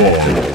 We're